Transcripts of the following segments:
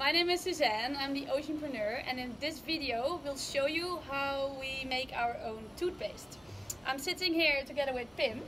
my name is Suzanne, I'm the Oceanpreneur and in this video we'll show you how we make our own toothpaste. I'm sitting here together with Pim.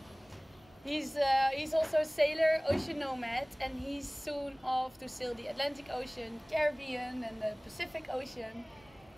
He's, uh, he's also a sailor, ocean nomad and he's soon off to sail the Atlantic Ocean, Caribbean and the Pacific Ocean.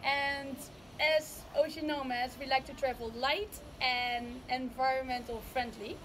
And as ocean nomads we like to travel light and environmental friendly.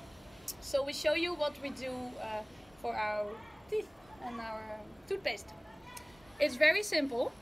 So we show you what we do uh, for our teeth and our toothpaste. It's very simple.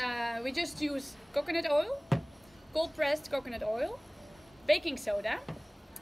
Uh, we just use coconut oil, cold pressed coconut oil, baking soda,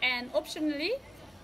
and optionally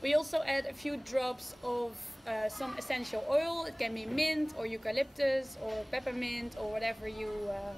we also add a few drops of uh, some essential oil. It can be mint or eucalyptus or peppermint or whatever you uh,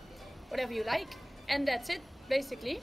whatever you like. And that's it basically.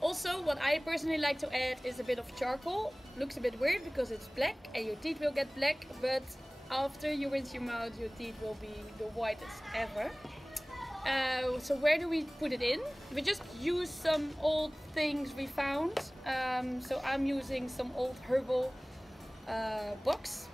Also, what I personally like to add is a bit of charcoal. Looks a bit weird because it's black and your teeth will get black, but after you rinse your mouth, your teeth will be the whitest ever. Uh, so where do we put it in? We just use some old things we found. Um, so I'm using some old herbal uh, box.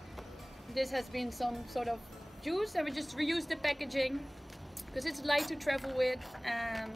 This has been some sort of juice and we just reuse the packaging because it's light to travel with um,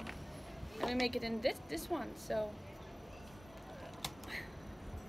and we make it in this, this one. So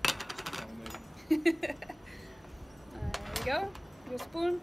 uh, there we go your spoon.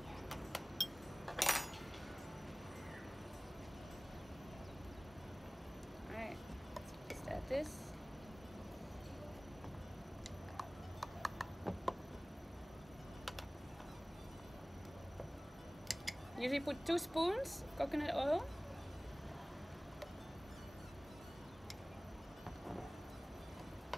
Alright, add this. Usually put two spoons coconut oil.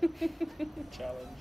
Challenge.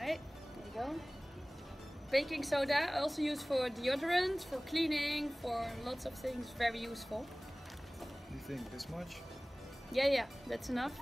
Alright, there you go. Baking soda I also use for deodorant, for cleaning, for lots of things, very useful. You think this much? Yeah, yeah, that's enough.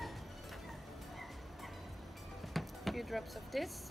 A few drops of this.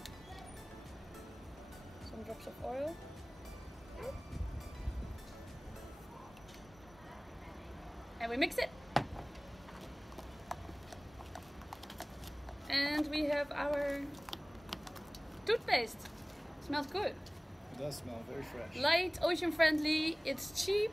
Some drops of oil. And we mix it. And we have our toothpaste. Smells good. It does smell very fresh. Light, ocean friendly, it's cheap,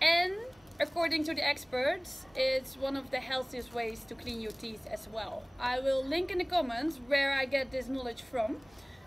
and according to the experts, it's one of the healthiest ways to clean your teeth as well. I will link in the comments where I get this knowledge from,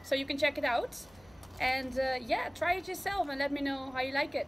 so you can check it out. And uh, yeah, try it yourself and let me know how you like it.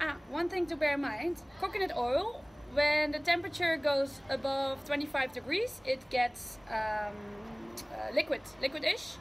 Ah, one thing to bear in mind, coconut oil, when the temperature goes above 25 degrees, it gets um, uh, liquid, liquid-ish.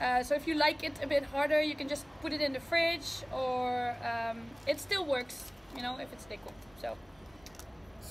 Uh, so if you like it a bit harder, you can just put it in the fridge or um, it still works, you know, if it's liquid. So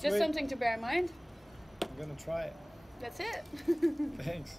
just Sweet. something to bear in mind. I'm gonna try it. That's it. Thanks.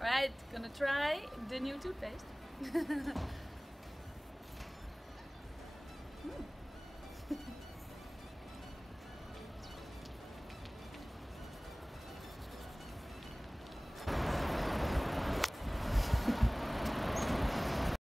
Alright, gonna try the new toothpaste.